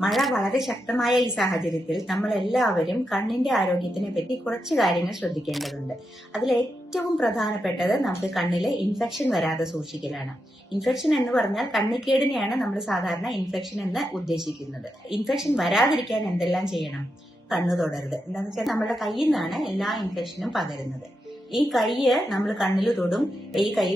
മഴ വളരെ ശക്തമായ ഈ സാഹചര്യത്തിൽ നമ്മൾ എല്ലാവരും കണ്ണിന്റെ ആരോഗ്യത്തിനെ പറ്റി കുറച്ച് കാര്യങ്ങൾ ശ്രദ്ധിക്കേണ്ടതുണ്ട്. അതിൽ ഏറ്റവും പ്രധാനപ്പെട്ടത് നമുക്ക് കണ്ണിലെ ഇൻഫെക്ഷൻ വരാതെ സൂക്ഷിക്കലാണ്. ഇൻഫെക്ഷൻ എന്ന് പറഞ്ഞാൽ കണ്ണിക്കേടിനെയാണ് നമ്മൾ സാധാരണ ഇൻഫെക്ഷൻ എന്ന് ഉദ്ദേശിക്കുന്നത്. ഇൻഫെക്ഷൻ വരാതിരിക്കാൻ എന്തെല്ലാം ചെയ്യണം? കണ്ണു തുടരുത്. എന്താണെന്ന് വെച്ചാൽ നമ്മുടെ കയ്യിൽ നിന്നാണ് എല്ലാ ഇൻഫെക്ഷനും പകരുന്നത്. ഈ കൈയ്യ് നമ്മൾ കണ്ണിൽ തൊടും. ഈ കൈ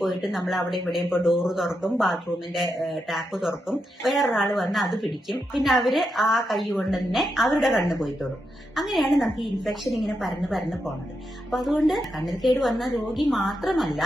പോയിട്ട് നമ്മൾ അവിടെ ഇവിടെ ഇപ്പോൾ ഡോറ് തുറക്കും ബാത്റൂമിന്റെ ടാപ്പ് തുറക്കും. വേറൊരാൾ വന്ന് അത് പിടിക്കും. പിന്നെ അവർ ആ കൈ കൊണ്ട് തന്നെ അവരുടെ കണ്ണ് പോയി തൊടും. അങ്ങനെയാണ് നമുക്ക് ഈ ഇൻഫെക്ഷൻ ഇങ്ങനെ പരന്ന് പരന്ന് പോണത്. അപ്പൊ അതുകൊണ്ട് കണ്ണിൽ കേട് വന്ന രോഗി മാത്രമല്ല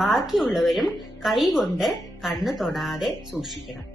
ബാക്കിയുള്ളവരും കൈ കൊണ്ട് കണ്ണ് തൊടാതെ സൂക്ഷിക്കണം.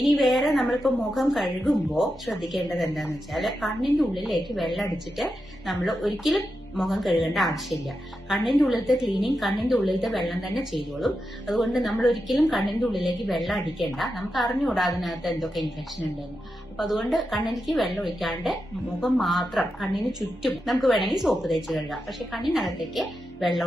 ഇനി വേറെ നമ്മളിപ്പോ മുഖം കഴുകുമ്പോൾ ശ്രദ്ധിക്കേണ്ടത് എന്താന്ന് വെച്ചാൽ കണ്ണിന്റെ ഉള്ളിലേക്ക് വെള്ളം അടിച്ചിട്ട് നമ്മൾ ഒരിക്കലും മുഖം കഴുകേണ്ട ആവശ്യമില്ല. കണ്ണിന്റെ ഉള്ളിലത്തെ ക്ലീനിങ് കണ്ണിന്റെ ഉള്ളിലത്തെ വെള്ളം തന്നെ ചെയ്തോളും. അതുകൊണ്ട് നമ്മൾ ഒരിക്കലും കണ്ണിന്റെ ഉള്ളിലേക്ക് വെള്ളം അടിക്കേണ്ട. നമുക്ക് അറിഞ്ഞുകൂടാ അതിനകത്ത് എന്തൊക്കെ ഇൻഫെക്ഷൻ ഉണ്ടെന്ന്. അപ്പൊ അതുകൊണ്ട് കണ്ണിലേക്ക് വെള്ളം ഒഴിക്കാണ്ട് മുഖം മാത്രം കണ്ണിന് ചുറ്റും നമുക്ക് വേണമെങ്കിൽ സോപ്പ് തേച്ച് കഴുകാം. പക്ഷെ കണ്ണിനകത്തേക്ക് വെള്ളം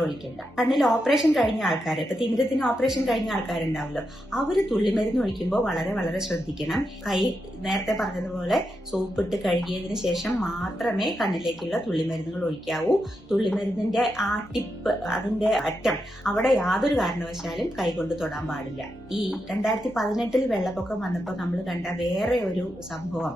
ഒഴിക്കണ്ട. കണ്ണിൽ ഓപ്പറേഷൻ കഴിഞ്ഞ ആൾക്കാർ ഇപ്പൊ തിമിരത്തിന് ഓപ്പറേഷൻ കഴിഞ്ഞ ആൾക്കാരുണ്ടാവുമല്ലോ അവർ തുള്ളിമരുന്ന് ഒഴിക്കുമ്പോൾ വളരെ വളരെ ശ്രദ്ധിക്കണം. കൈ നേരത്തെ പറഞ്ഞതുപോലെ സോപ്പിട്ട് കഴുകിയതിന് ശേഷം മാത്രമേ കണ്ണിലേക്കുള്ള തുള്ളിമരുന്നുകൾ ഒഴിക്കാവൂ. തുള്ളിമരുന്നിന്റെ ആ ടിപ്പ് അതിന്റെ അറ്റം അവിടെ യാതൊരു കാരണവശാലും കൈകൊണ്ട് തൊടാൻ പാടില്ല. ഈ രണ്ടായിരത്തി പതിനെട്ടിൽ വെള്ളപ്പൊക്കം വന്നപ്പോൾ നമ്മൾ കണ്ട വേറെ ഒരു സംഭവം.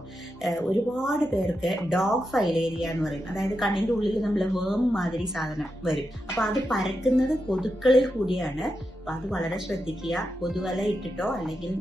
ഒരുപാട് പേർക്ക് ഡോഗ് ഫൈലേരിയ എന്ന് പറയും. അതായത് കണ്ണിന്റെ ഉള്ളിൽ നമ്മൾ വേം മാതിരി സാധനം വരും. അപ്പൊ അത് പരക്കുന്നത് കൊതുക്കളിൽ കൂടിയാണ്. അപ്പൊ അത് വളരെ ശ്രദ്ധിക്കുക. കൊതുവല ഇട്ടിട്ടോ അല്ലെങ്കിൽ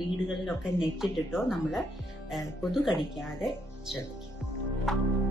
വീടുകളിലൊക്കെ നെറ്റിട്ടിട്ടോ നമ്മൾ കൊതു കടിക്കാതെ ശ്രദ്ധിക്കുക.